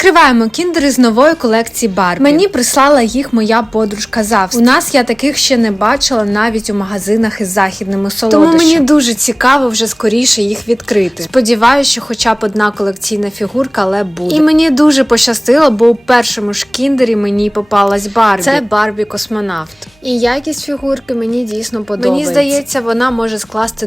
Відкриваємо кіндери з нової колекції Барбі. Мені прислала їх моя подружка Завс. У нас я таких ще не бачила навіть у магазинах із західними солодощами. Тому мені дуже цікаво вже скоріше їх відкрити. Сподіваюся, що хоча б одна колекційна фігурка, але буде. І мені дуже пощастило, бо у першому ж кіндері мені попалась Барбі. Це Барбі космонавт. І якість фігурки мені дійсно подобається. Мені здається, вона може скласти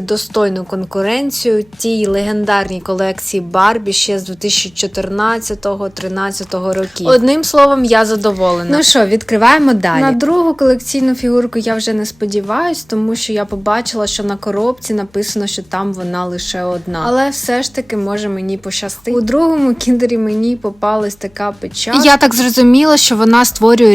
достойну конкуренцію тій легендарній колекції Барбі ще з 2014-13 років. Одним словом, я задоволена. Ну що, відкриваємо далі. На другу колекційну фігурку я вже не сподіваюсь, тому що я побачила, що на коробці написано, що там вона лише одна. Але все ж таки може мені пощастити. У другому кіндері мені попалась така печатка. Я так зрозуміла, що вона створює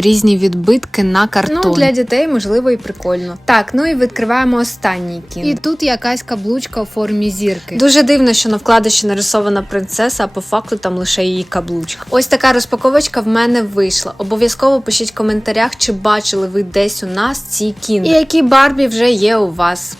різні відбитки на картон. Ну, для дітей можливо і прикольно. Так, ну і відкриваємо останній кін. І тут якась каблучка у формі зірки. Дуже дивно, що на вкладиші нарисована принцеса, а по факту там лише її каблучка. Ось така розпаковочка в мене вийшла. Обов'язково пишіть в коментарях, чи бачили ви десь у нас ці кіни, І які Барбі вже є у вас.